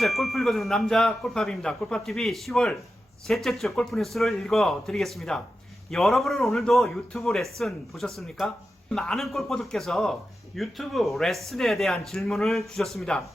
안녕하세요. 골프 읽어주는 남자 골팝입니다. 골팝TV 10월 셋째 주 골프 뉴스를 읽어드리겠습니다. 여러분은 오늘도 유튜브 레슨 보셨습니까? 많은 골퍼들께서 유튜브 레슨에 대한 질문을 주셨습니다.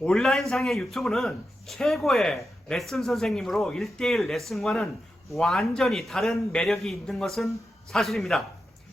온라인상의 유튜브는 최고의 레슨 선생님으로 1대1 레슨과는 완전히 다른 매력이 있는 것은 사실입니다.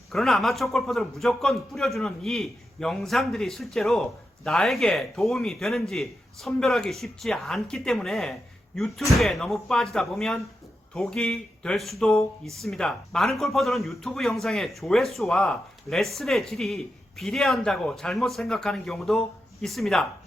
그러나 아마추어 골퍼들은 무조건 뿌려주는 이 영상들이 실제로 나에게 도움이 되는지 선별하기 쉽지 않기 때문에 유튜브에 너무 빠지다 보면 독이 될 수도 있습니다. 많은 골퍼들은 유튜브 영상의 조회수와 레슨의 질이 비례한다고 잘못 생각하는 경우도 있습니다.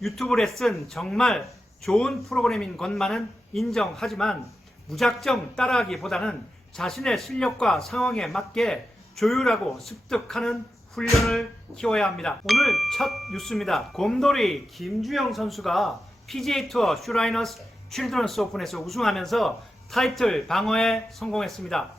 유튜브 레슨 정말 좋은 프로그램인 것만은 인정하지만 무작정 따라하기보다는 자신의 실력과 상황에 맞게 조율하고 습득하는 훈련을 키워야 합니다. 오늘 첫 뉴스입니다. 곰돌이 김주영 선수가 PGA 투어 슈라이너스 칠드런스 오픈에서 우승하면서 타이틀 방어에 성공했습니다.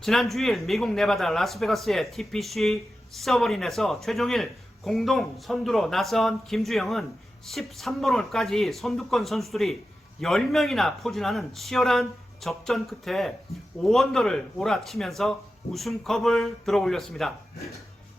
지난 주일 미국 네바다 라스베가스의 TPC 서버린에서 최종일 공동 선두로 나선 김주영은 13번 홀까지 선두권 선수들이 10명이나 포진하는 치열한 접전 끝에 5원더를 올아치면서 우승컵을 들어 올렸습니다.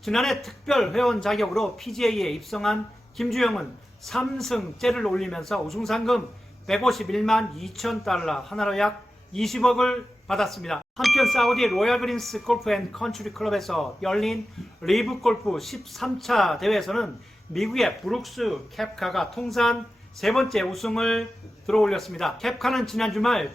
지난해 특별 회원 자격으로 PGA에 입성한 김주영은 3승째를 올리면서 우승 상금 151만 2천 달러 하나로 약 20억을 받았습니다. 한편 사우디 로얄 그린스 골프 앤 컨트리 클럽에서 열린 리브 골프 13차 대회에서는 미국의 브룩스 캡카가 통산 세 번째 우승을 들어올렸습니다. 캡카는 지난 주말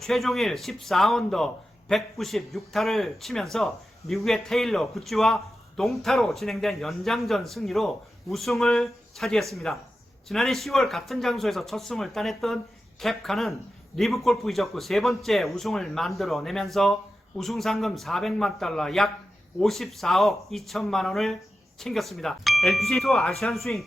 최종일 14언더 196타를 치면서 미국의 테일러 구찌와 동타로 진행된 연장전 승리로 우승을 차지했습니다. 지난해 10월 같은 장소에서 첫 승을 따냈던 캡카는 리브 골프 이적 후세 번째 우승을 만들어내면서 우승 상금 400만 달러 약 54억 2천만 원을 챙겼습니다. LPGA 투어 아시안 스윙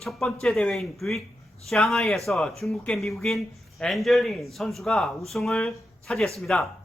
첫 번째 대회인 뷰익 샹하이에서 중국계 미국인 앤젤린 선수가 우승을 차지했습니다.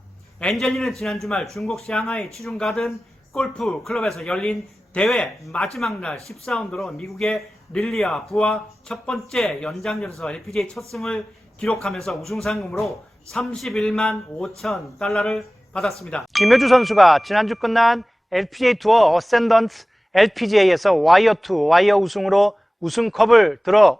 앤젤린은 지난 주말 중국 샹하이 치중 가든 골프 클럽에서 열린 대회 마지막 날 14라운드로 미국의 릴리아 부와 첫 번째 연장전에서 LPGA 첫 승을 기록하면서 우승 상금으로 31만 5천 달러를 받았습니다. 김효주 선수가 지난주 끝난 LPGA 투어 어센던트 LPGA에서 와이어 투 와이어 우승으로 우승컵을 들어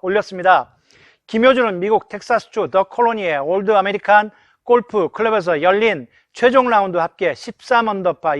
올렸습니다. 김효주는 미국 텍사스주 더 콜로니의 올드 아메리칸 골프 클럽에서 열린 최종 라운드 합계 13언더파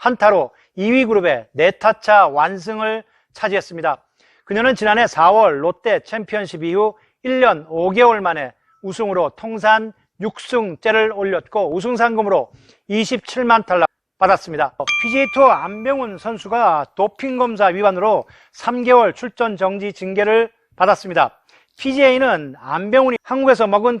271타로 2위 그룹의 4타차 완승을 차지했습니다. 그녀는 지난해 4월 롯데 챔피언십 이후 1년 5개월 만에 우승으로 통산 6승째를 올렸고 우승 상금으로 27만 달러 받았습니다. PGA 투어 안병훈 선수가 도핑 검사 위반으로 3개월 출전 정지 징계를 받았습니다. PGA는 안병훈이 한국에서 먹은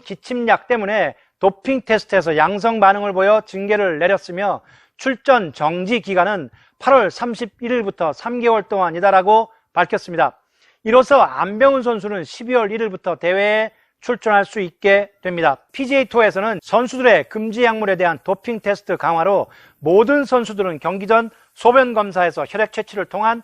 기침약 때문에 도핑 테스트에서 양성 반응을 보여 징계를 내렸으며 출전 정지 기간은 8월 31일부터 3개월 동안이다라고 밝혔습니다. 이로써 안병훈 선수는 12월 1일부터 대회에 출전할 수 있게 됩니다. PGA 투어에서는 선수들의 금지 약물에 대한 도핑 테스트 강화로 모든 선수들은 경기 전 소변 검사에서 혈액 채취를 통한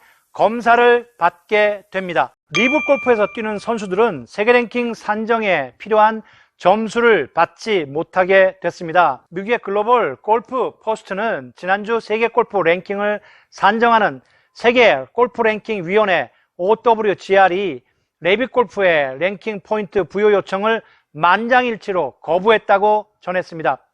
검사를 받게 됩니다. 리브 골프에서 뛰는 선수들은 세계 랭킹 산정에 필요한 점수를 받지 못하게 됐습니다. 미국의 글로벌 골프 포스트는 지난주 세계 골프 랭킹을 산정하는 세계 골프 랭킹 위원회 OWGR이 레빗 골프의 랭킹 포인트 부여 요청을 만장일치로 거부했다고 전했습니다.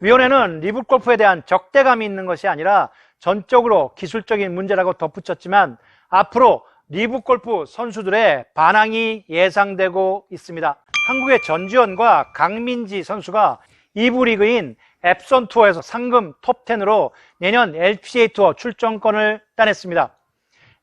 위원회는 리브 골프에 대한 적대감이 있는 것이 아니라 전적으로 기술적인 문제라고 덧붙였지만 앞으로 리브 골프 선수들의 반항이 예상되고 있습니다. 한국의 전지현과 강민지 선수가 2부 리그인 앱선 투어에서 상금 톱10으로 내년 LPGA 투어 출전권을 따냈습니다.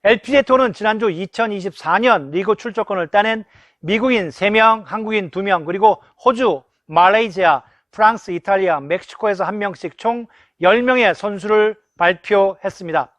LPGA 투어는 지난주 2024년 리그 출전권을 따낸 미국인 3명, 한국인 2명, 그리고 호주, 말레이시아, 프랑스, 이탈리아, 멕시코에서 한 명씩 총 10명의 선수를 발표했습니다.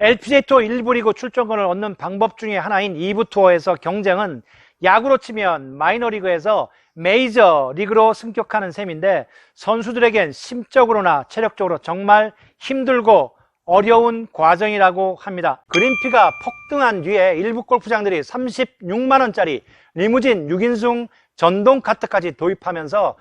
LPGA 투어 1부 리그 출전권을 얻는 방법 중에 하나인 2부 투어에서 경쟁은 야구로 치면 마이너리그에서 메이저 리그로 승격하는 셈인데 선수들에겐 심적으로나 체력적으로 정말 힘들고 어려운 과정이라고 합니다. 그린피가 폭등한 뒤에 일부 골프장들이 36만원짜리 리무진 6인승 전동 카트까지 도입하면서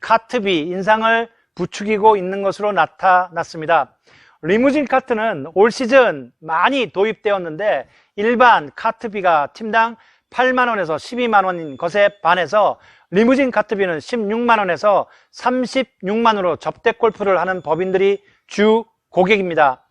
카트비 인상을 부추기고 있는 것으로 나타났습니다. 리무진 카트는 올 시즌 많이 도입되었는데 일반 카트비가 팀당 8만원에서 12만원인 것에 반해서 리무진 카트비는 16만원에서 36만원으로 접대 골프를 하는 법인들이 주 고객입니다.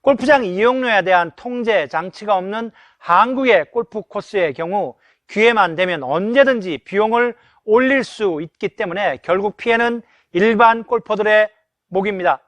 골프장 이용료에 대한 통제 장치가 없는 한국의 골프 코스의 경우 기회만 되면 언제든지 비용을 올릴 수 있기 때문에 결국 피해는 일반 골퍼들의 목입니다.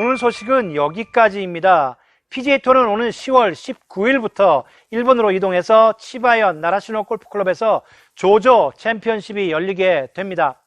오늘 소식은 여기까지입니다. PGA 투어는 오는 10월 19일부터 일본으로 이동해서 치바현 나라시노 골프클럽에서 조조 챔피언십이 열리게 됩니다.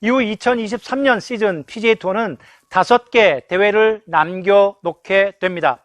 이후 2023년 시즌 PGA 투어는 5개 대회를 남겨놓게 됩니다.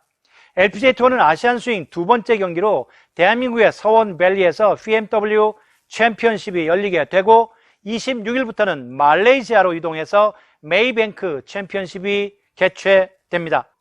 LPGA 투어는 아시안 스윙 두 번째 경기로 대한민국의 서원 밸리에서 BMW 챔피언십이 열리게 되고 26일부터는 말레이시아로 이동해서 메이뱅크 챔피언십이 개최됩니다.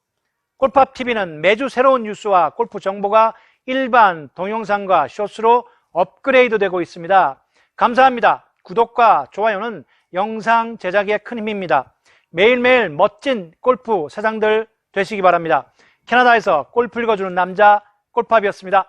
골프합 TV는 매주 새로운 뉴스와 골프 정보가 일반 동영상과 쇼스로 업그레이드 되고 있습니다. 감사합니다. 구독과 좋아요는 영상 제작에 큰 힘입니다. 매일매일 멋진 골프 사장들 되시기 바랍니다. 캐나다에서 골프 읽어주는 남자 골프합이었습니다.